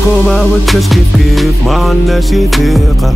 حكومة وتشاش كيف كيف ما عنا شي ثقة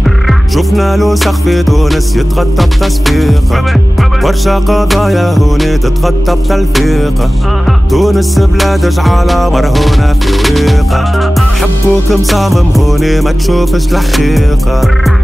شفنا له في تونس يتغطى بتصفيقة برشا قضايا هوني تتغطى بتلفيقة تونس بلاد جعالة مرهونة في ويقة حبوك مصمم هوني ما تشوفش الحقيقة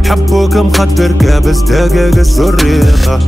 حبوك مخدر كابس دقاق الزريقة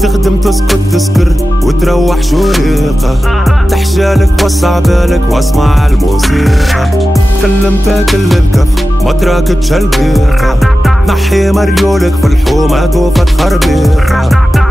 تخدم تسكت تسكر وتروح شريقة تحشالك وسع بالك واسمع الموسيقى. كلمت كل الكف ما تراكتش البيقة نحي مريولك في الحومة وفت خربيقة.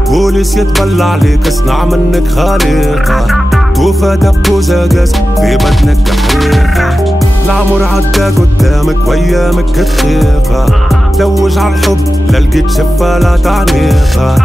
بوليس يتبلع عليك اصنع منك خليقة. توفى دب وزقز في بدنك حقيقة العمر عدى قدامك وأيامك دقيقة دوج على الحب للقيت شفة لا تعنيقة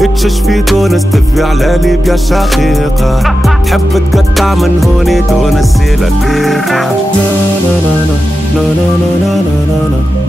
اتشش في تونس تفي على ليبيا الشقيقة تحب تقطع من هوني تونس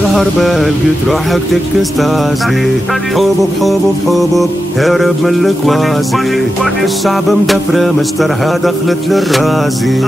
الهربة لقيت روحك تكستازي. حبوب حبوب حبوب هرب من الكوازي. الشعب مدفرة مشترها دخلت للرازي.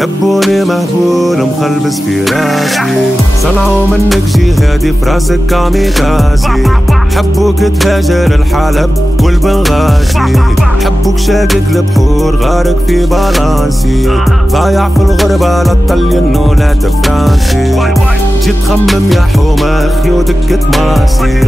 حبوني مهبول مخلبس في راسي. صنعوا منك جهادي في راسك كاميكازي حبوك تهاجر الحلب والبنغازي. حبوك شاقق البحور غارق في بالانسي. ضايع في الغربة لا تطلين ولا تفرانسي جيت خمم يا حومة خيودك تماسي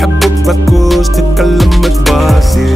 حبوك بكوش تتكلم متباسي.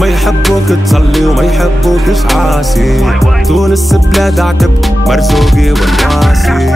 ما يحبوك تصلي وما يحبوك عاسي. تونس بلاد عتب مرزوقي والناسي.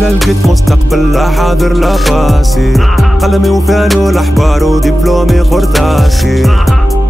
هوني لقيت مستقبل لا حاضر لا باسي قلمي وفانو الاحبار ودبلومي قرطاسي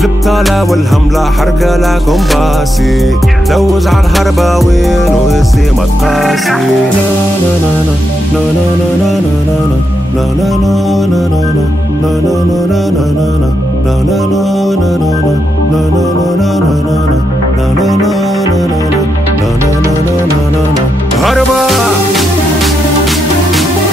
البطالة والهم لا حركة لا كومباسي. لوج على الهرباوين وهزي ما تقاسي هربا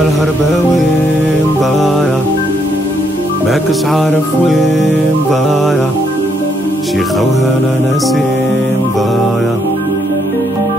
لوج على الهربة وين ضايع ماكش عارف وين ضايع شيخة وهنا نسيم ضايع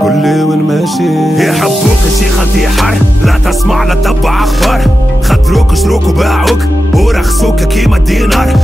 قولي وين ماشي. يحبوك شيخة انتحار لا تسمع لا تتبع أخبار. خدروك شروك وباعوك ورخصوك كيما الدينار.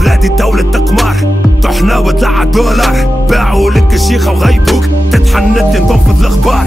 بلادي دولة تقمار طحنا وطلع الدولار باعوا لك الشيخة وغيبوك تتحنت تنفذ الأخبار.